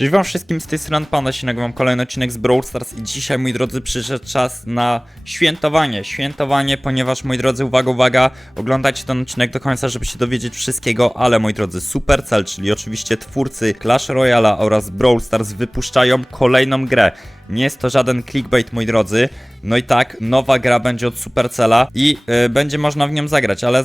Cześć wam wszystkim, z tej strony Panda się nagrywam kolejny odcinek z Brawl Stars i dzisiaj, moi drodzy, przyszedł czas na świętowanie. Świętowanie, ponieważ, moi drodzy, uwaga, uwaga, oglądajcie ten odcinek do końca, żeby się dowiedzieć wszystkiego, ale, moi drodzy, Supercell, czyli oczywiście twórcy Clash Royale oraz Brawl Stars wypuszczają kolejną grę. Nie jest to żaden clickbait, moi drodzy. No i tak, nowa gra będzie od Supercella i y, będzie można w nią zagrać, ale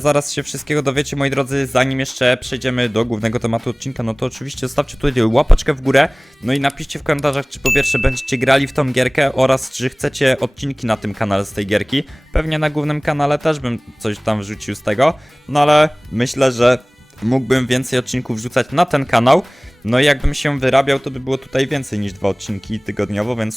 zaraz się wszystkiego dowiecie, moi drodzy, zanim jeszcze przejdziemy do głównego tematu odcinka, no to oczywiście zostawcie tutaj łapaczkę w górę, no i napiszcie w komentarzach, czy po pierwsze będziecie grali w tą gierkę oraz czy chcecie odcinki na tym kanale z tej gierki. Pewnie na głównym kanale też bym coś tam wrzucił z tego, no ale myślę, że mógłbym więcej odcinków wrzucać na ten kanał. No i jakbym się wyrabiał, to by było tutaj więcej niż dwa odcinki tygodniowo, więc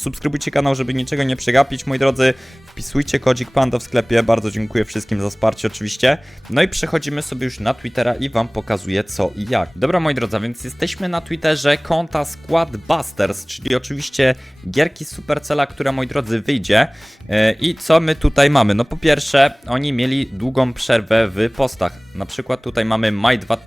subskrybujcie kanał, żeby niczego nie przegapić, moi drodzy. Wpisujcie kodzik Panda w sklepie, bardzo dziękuję wszystkim za wsparcie oczywiście. No i przechodzimy sobie już na Twittera i wam pokazuję co i jak. Dobra, moi drodzy, więc jesteśmy na Twitterze konta Squad Busters, czyli oczywiście gierki Supercella, która, moi drodzy, wyjdzie. E, I co my tutaj mamy? No po pierwsze, oni mieli długą przerwę w postach. Na przykład tutaj mamy maj dwa, e,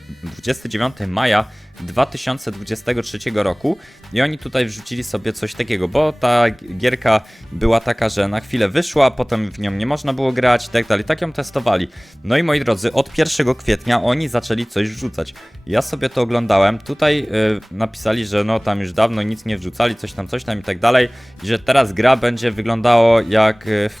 29 maja 2023 roku i oni tutaj wrzucili sobie coś takiego, bo ta gierka była taka, że na chwilę wyszła, potem w nią nie można było grać i tak dalej, tak ją testowali. No i moi drodzy, od 1 kwietnia oni zaczęli coś wrzucać. Ja sobie to oglądałem, tutaj y, napisali, że no tam już dawno nic nie wrzucali, coś tam, coś tam i tak dalej i że teraz gra będzie wyglądało jak y, w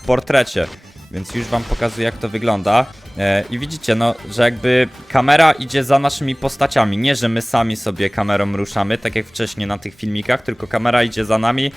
portrecie. Więc już wam pokazuję jak to wygląda. E, I widzicie, no, że jakby kamera idzie za naszymi postaciami. Nie, że my sami sobie kamerą ruszamy, tak jak wcześniej na tych filmikach, tylko kamera idzie za nami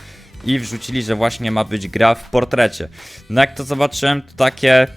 i wrzucili, że właśnie ma być gra w portrecie. No jak to zobaczyłem, to takie...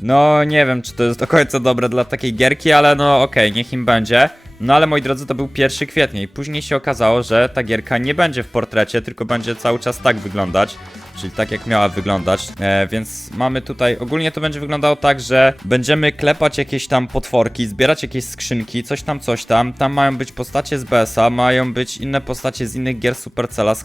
No nie wiem, czy to jest do końca dobre dla takiej gierki, ale no okej, niech im będzie. No ale moi drodzy, to był 1 kwietnia i później się okazało, że ta gierka nie będzie w portrecie, tylko będzie cały czas tak wyglądać czyli tak jak miała wyglądać. E, więc mamy tutaj, ogólnie to będzie wyglądało tak, że będziemy klepać jakieś tam potworki, zbierać jakieś skrzynki, coś tam, coś tam. Tam mają być postacie z BS-a, mają być inne postacie z innych gier Supercella, z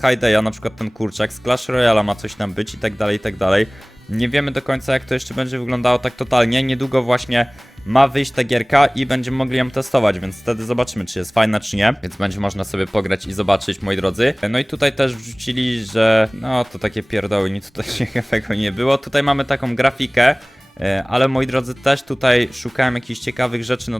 Hideya, na przykład ten kurczak, z Clash Royale ma coś tam być i tak dalej, i tak dalej. Nie wiemy do końca jak to jeszcze będzie wyglądało tak totalnie. Niedługo właśnie ma wyjść ta gierka i będziemy mogli ją testować, więc wtedy zobaczymy, czy jest fajna, czy nie. Więc będzie można sobie pograć i zobaczyć, moi drodzy. No i tutaj też wrzucili, że no to takie pierdoły, nic tutaj ciekawego nie było. Tutaj mamy taką grafikę. e, Ale moi drodzy, też tutaj szukałem jakichś ciekawych rzeczy, no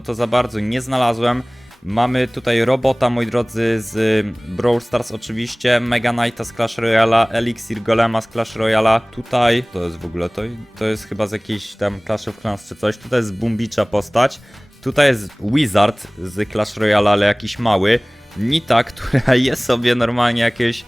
to za bardzo nie znalazłem. Mamy tutaj robota, moi drodzy, z Brawl Stars oczywiście, Mega Knighta z Clash Royale, Elixir Golema z Clash Royale. Tutaj, to jest w ogóle, to, to jest chyba z jakiejś tam Clash of Clans czy coś. Tutaj jest Bumbicza postać. Tutaj jest Wizard z Clash Royale, ale jakiś mały. Nita, która je sobie normalnie jakieś,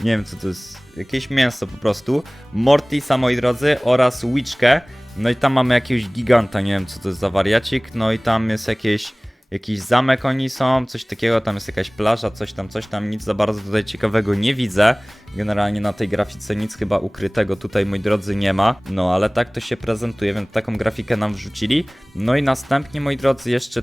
nie wiem co to jest, jakieś mięso po prostu. Mortisa, moi drodzy, oraz Witchkę. No i tam mamy jakiegoś giganta, nie wiem co to jest za wariacik. No i tam jest jakieś jakiś zamek oni są, coś takiego, tam jest jakaś plaża, coś tam, coś tam, nic za bardzo tutaj ciekawego nie widzę. Generalnie na tej grafice nic chyba ukrytego tutaj, moi drodzy, nie ma. No, ale tak to się prezentuje, więc taką grafikę nam wrzucili. No i następnie, moi drodzy, jeszcze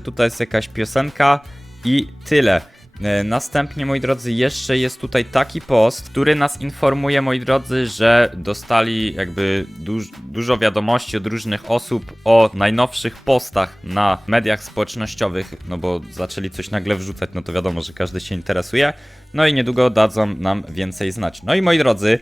tutaj jest jakaś piosenka i tyle. E, Następnie, moi drodzy, jeszcze jest tutaj taki post, który nas informuje, moi drodzy, że dostali jakby duż, dużo wiadomości od różnych osób o najnowszych postach na mediach społecznościowych, no bo zaczęli coś nagle wrzucać, no to wiadomo, że każdy się interesuje, no i niedługo dadzą nam więcej znać. No i moi drodzy,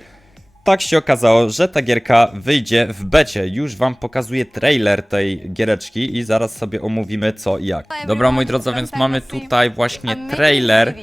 tak się okazało, że ta gierka wyjdzie w becie. Już wam pokazuję trailer tej giereczki i zaraz sobie omówimy co i jak. Dobra moi drodzy, więc mamy tutaj właśnie trailer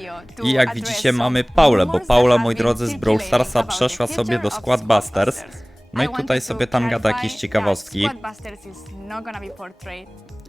i jak widzicie mamy Paulę, bo Paula moi drodzy z Brawl Starsa przeszła sobie do Squad Busters. No i tutaj sobie tam gada jakieś ciekawostki.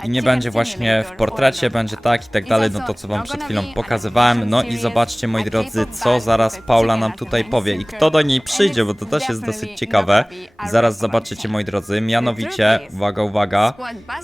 I nie będzie właśnie w portrecie, będzie tak i tak dalej, no to co wam przed chwilą pokazywałem. No i zobaczcie moi drodzy, co zaraz Paula nam tutaj powie i kto do niej przyjdzie, bo to też jest dosyć ciekawe. Zaraz zobaczycie moi drodzy, mianowicie, uwaga, uwaga,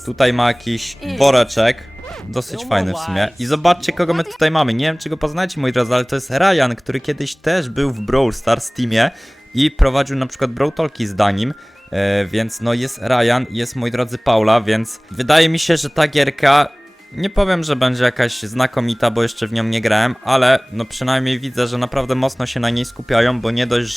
tutaj ma jakiś woreczek, dosyć fajny w sumie. I zobaczcie kogo my tutaj mamy, nie wiem czy go poznacie moi drodzy, ale to jest Ryan, który kiedyś też był w Brawl Stars Teamie i prowadził na przykład Brawl Talki z Danim. E, więc no jest Ryan, jest moi drodzy Paula, więc wydaje mi się, że ta gierka nie powiem, że będzie jakaś znakomita, bo jeszcze w nią nie grałem, ale no przynajmniej widzę, że naprawdę mocno się na niej skupiają, bo nie dość,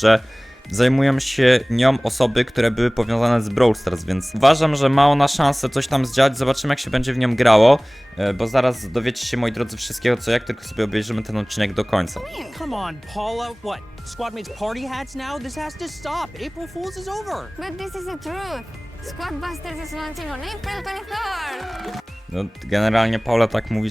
że zajmują się nią osoby, które były powiązane z Brawl Stars, więc uważam, że ma ona szansę coś tam zdziałać, zobaczymy jak się będzie w nią grało, e, bo zaraz dowiecie się, moi drodzy, wszystkiego co jak, tylko sobie obejrzymy ten odcinek do końca. Come on, Paula. What? Squad mates party hats now? This has to stop. April Fool's is over. But this is the truth. Squad Busters is launching on April 23rd. No, generalnie Paula tak mówi,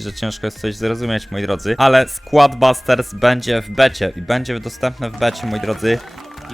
że ciężko jest coś zrozumieć, moi drodzy. Ale Squad Busters będzie w becie i będzie dostępne w becie, moi drodzy,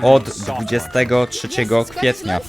od 23 kwietnia.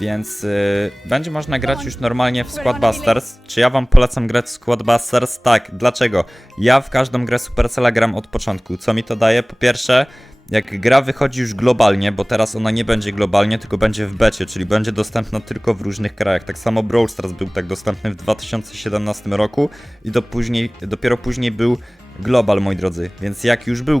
Więc y, będzie można grać już normalnie w Squad Busters. Czy ja wam polecam grać w Squad Busters? Tak. Dlaczego? Ja w każdą grę Supercella gram od początku. Co mi to daje? Po pierwsze, jak gra wychodzi już globalnie, bo teraz ona nie będzie globalnie, tylko będzie w becie, czyli będzie dostępna tylko w różnych krajach. Tak samo Brawl Stars był tak dostępny w 2017 roku i do później, dopiero później był global, moi drodzy. Więc jak już był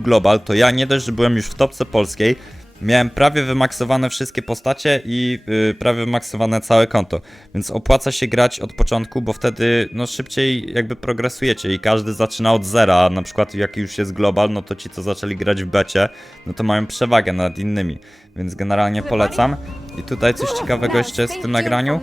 global, to ja nie dość, że byłem już w topce polskiej, Miałem prawie wymaksowane wszystkie postacie i yy, prawie wymaksowane całe konto. Więc opłaca się grać od początku, bo wtedy no szybciej jakby progresujecie i każdy zaczyna od zera, na przykład jak już jest global, no to ci co zaczęli grać w becie, no to mają przewagę nad innymi. Więc generalnie polecam. I tutaj coś ciekawego jeszcze jest w tym nagraniu.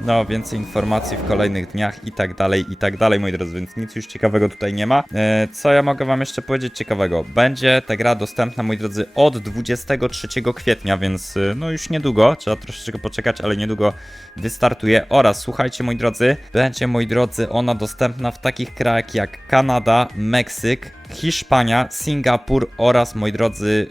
No, więcej informacji w kolejnych dniach i tak dalej, i tak dalej, moi drodzy, więc nic już ciekawego tutaj nie ma. E, co ja mogę wam jeszcze powiedzieć ciekawego? Będzie ta gra dostępna, moi drodzy, od 23 kwietnia, więc y, no już niedługo, trzeba troszeczkę poczekać, ale niedługo wystartuje. Oraz, słuchajcie, moi drodzy, będzie, moi drodzy, ona dostępna w takich krajach jak Kanada, Meksyk, Hiszpania, Singapur oraz, moi drodzy,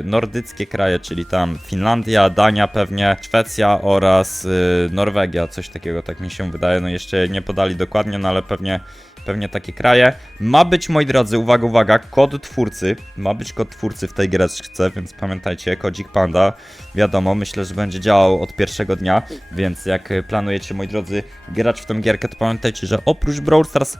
y, nordyckie kraje, czyli tam Finlandia, Dania pewnie, Szwecja oraz y, Norwegia, coś takiego, tak mi się wydaje. No jeszcze nie podali dokładnie, no ale pewnie, pewnie takie kraje. Ma być, moi drodzy, uwaga, uwaga, kod twórcy, ma być kod twórcy w tej giereczce, więc pamiętajcie, kodzik Panda, wiadomo, myślę, że będzie działał od pierwszego dnia, więc jak planujecie, moi drodzy, grać w tę gierkę, to pamiętajcie, że oprócz Brawl Stars,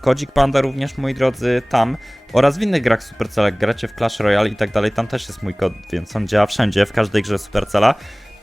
kodzik Panda również, moi drodzy, tam oraz w innych grach Supercell, jak gracie w Clash Royale i tak dalej, tam też jest mój kod, więc on działa wszędzie, w każdej grze Supercella.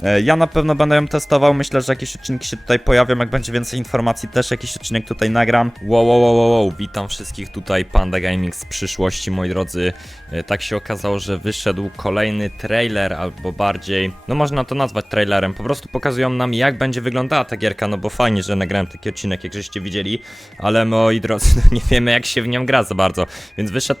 E, Ja na pewno będę ją testował, myślę, że jakieś odcinki się tutaj pojawią, jak będzie więcej informacji, też jakiś odcinek tutaj nagram. Wow, wow, wow, wow, witam wszystkich tutaj, Panda Gaming z przyszłości, moi drodzy. E, Tak się okazało, że wyszedł kolejny trailer, albo bardziej, no można to nazwać trailerem, po prostu pokazują nam jak będzie wyglądała ta gierka, no bo fajnie, że nagrałem taki odcinek, jak żeście widzieli, ale moi drodzy, no nie wiemy jak się w nią gra za bardzo, więc wyszedł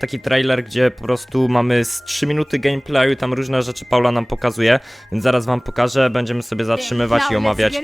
taki trailer, gdzie po prostu mamy z 3 minuty gameplayu, tam różne rzeczy Paula nam pokazuje, więc zaraz wam pokażę, będziemy sobie zatrzymywać i omawiać,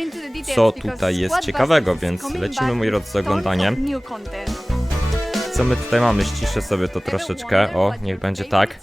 co tutaj jest ciekawego, więc lecimy, moi drodzy, z oglądaniem. Co my tutaj mamy? Ściszę sobie to troszeczkę, o, niech będzie tak.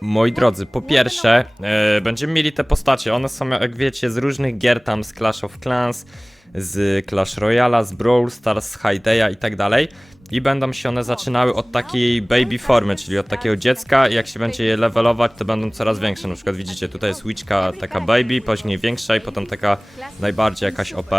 Moi drodzy, po pierwsze, e, będziemy mieli te postacie. One są, jak wiecie, z różnych gier, tam z Clash of Clans, z Clash Royale, z Brawl Stars, z Haydaya i tak dalej. I będą się one zaczynały od takiej baby formy, czyli od takiego dziecka. I jak się będzie je levelować, to będą coraz większe. Na przykład widzicie, tutaj jest Witchka taka baby, później większa i potem taka najbardziej jakaś OP.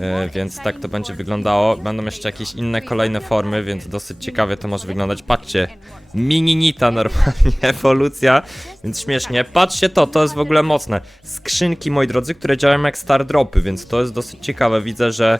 E, więc tak to będzie wyglądało. Będą jeszcze jakieś inne kolejne formy, więc dosyć ciekawie to może wyglądać. Patrzcie, mini Nita normalnie, ewolucja, więc śmiesznie. Patrzcie to, to jest w ogóle mocne. Skrzynki, moi drodzy, które działają jak star dropy, więc to jest dosyć ciekawe. Widzę, że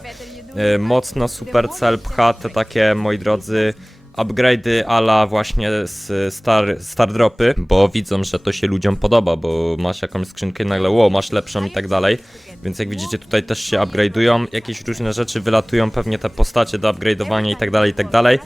mocno Supercell pcha te takie, moi drodzy, upgrade'y ala właśnie z star, star dropy, bo widzą, że to się ludziom podoba, bo masz jakąś skrzynkę i nagle wow, masz lepszą i tak dalej. Więc jak widzicie tutaj też się upgrade'ują, jakieś różne rzeczy wylatują, pewnie te postacie do upgrade'owania i tak dalej, i tak dalej.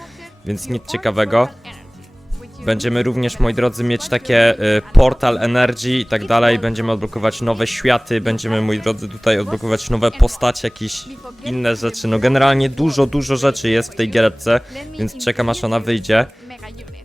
Więc nic ciekawego. Będziemy również, moi drodzy, mieć takie y, portal energy i tak dalej. Będziemy odblokować nowe światy, będziemy, moi drodzy, tutaj odblokować nowe postacie, jakieś inne rzeczy. No generalnie dużo, dużo rzeczy jest w tej gierce, więc czekam aż ona wyjdzie.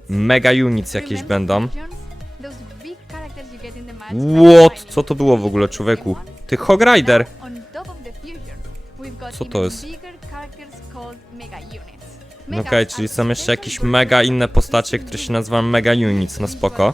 Mega units jakieś będą. What? Co to było w ogóle, człowieku? Ty Hog Rider! Co to jest? No okej, czyli są jeszcze jakieś mega inne postacie, które się nazywają Mega Units, no spoko.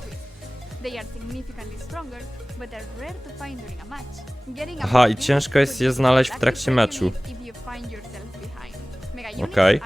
Aha, i ciężko jest je znaleźć w trakcie meczu. Okej.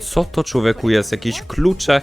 Co to człowieku jest? Jakieś klucze?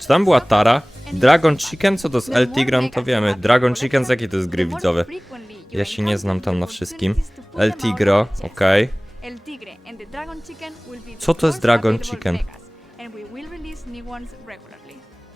Czy tam była Tara? Dragon Chicken? Co to jest El Tigran? To wiemy. Dragon Chicken z jakiej to jest gry widzowe? Ja się nie znam tam na wszystkim. El Tigro, okej. El Chicken Co to jest Dragon Chicken?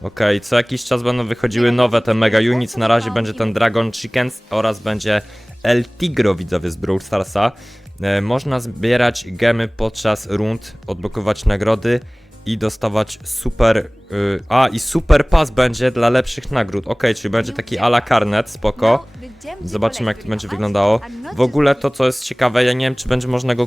Okej, co jakiś czas będą wychodziły nowe te mega units. Na razie będzie ten Dragon Chickens oraz będzie El Tigro widzowie z Brawl Starsa. E, można zbierać gemy podczas rund, odblokować nagrody i dostawać super. y, a, i super pass będzie dla lepszych nagród. Okej, czyli będzie taki ala karnet, spoko. You Zobaczymy jak to będzie wyglądało. W ogóle to co jest ciekawe, ja nie wiem czy będzie można go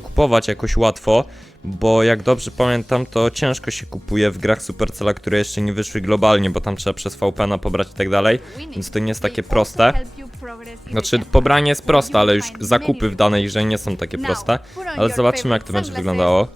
kupować jakoś łatwo, bo jak dobrze pamiętam to ciężko się kupuje w grach Supercella, które jeszcze nie wyszły globalnie, bo tam trzeba przez VPN pobrać i tak dalej, więc to nie jest takie proste. Znaczy pobranie jest proste, ale już zakupy w danej grze nie są takie proste, ale zobaczymy jak to będzie wyglądało.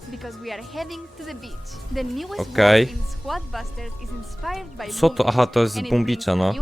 Okej. Co to? Aha, to jest Bumbicze, brings no.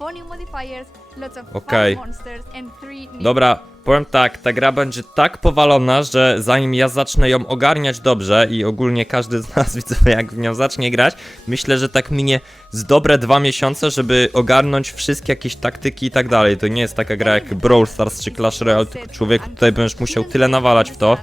New modifiers, lots of Okej. fun monsters and three new Dobra, powiem tak, ta gra będzie tak powalona, że zanim ja zacznę ją ogarniać dobrze i ogólnie każdy z nas widzowie jak w nią zacznie grać, myślę, że tak minie z dobre dwa miesiące, żeby ogarnąć wszystkie jakieś taktyki i tak dalej. To nie jest taka gra jak Brawl Stars czy Clash Royale, tylko człowieku tutaj będziesz musiał tyle nawalać w to,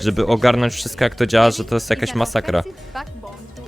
żeby ogarnąć wszystko jak to działa, że to jest jakaś masakra.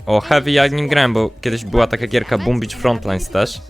O, Heavy ja nim grałem, bo kiedyś była taka gierka Boom Beach Frontlines też.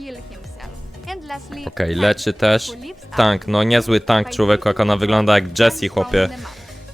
Okej, leczy też. Tank, no niezły tank człowieku, jak ona wygląda jak Jessie, chłopie.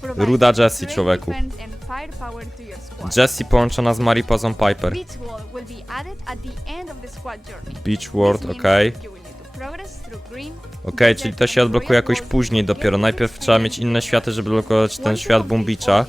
Ruda Jessie, człowieku. Jessie połączona z Mariposą Piper. Beach World, okej. Okej, czyli to się odblokuje jakoś później dopiero. Najpierw trzeba mieć inne światy, żeby blokować ten świat Bombicza.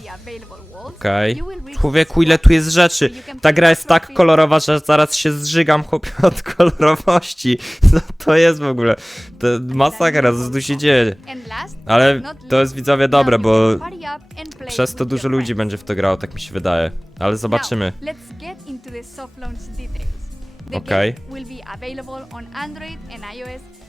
Okej. Człowieku, ile tu jest rzeczy! Ta gra jest tak kolorowa, że zaraz się zżygam chłopie od kolorowości. Co to jest w ogóle? To masakra, co tu się dzieje? Ale to jest widzowie dobre, bo przez to dużo ludzi będzie w to grało, tak mi się wydaje. Ale zobaczymy. The Okay.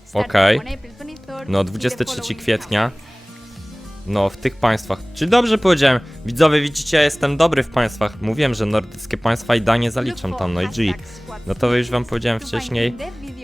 starting Okay. on April 23rd No, in the 23 following kwietnia. No, w tych państwach. Czy dobrze powiedziałem? Widzowie, widzicie, ja jestem dobry w państwach. Mówiłem, że nordyckie państwa i Danię zaliczam tam, no i G. No to już wam powiedziałem wcześniej.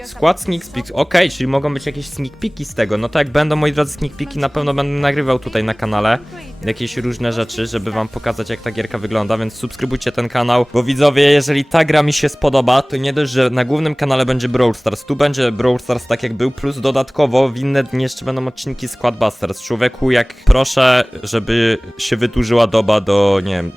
Skład sneak peek, okej, czyli mogą być jakieś sneak peeki z tego. No to jak będą, moi drodzy, sneak peeki, na pewno będę nagrywał tutaj na kanale jakieś różne rzeczy, żeby wam pokazać jak ta gierka wygląda, więc subskrybujcie ten kanał, bo widzowie, jeżeli ta gra mi się spodoba, to nie dość, że na głównym kanale będzie Brawl Stars, tu będzie Brawl Stars tak jak był, plus dodatkowo w inne dni jeszcze będą odcinki Squad Busters. Człowieku, jak proszę, żeby się wydłużyła doba do, nie wiem,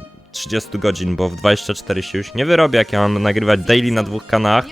30 godzin, bo w 24 się już nie wyrobię, jak ja mam nagrywać daily na dwóch kanałach.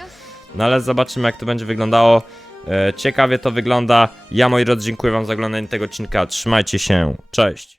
No ale zobaczymy jak to będzie wyglądało. E, ciekawie to wygląda. Ja moi drodzy dziękuję wam za oglądanie tego odcinka. Trzymajcie się. Cześć.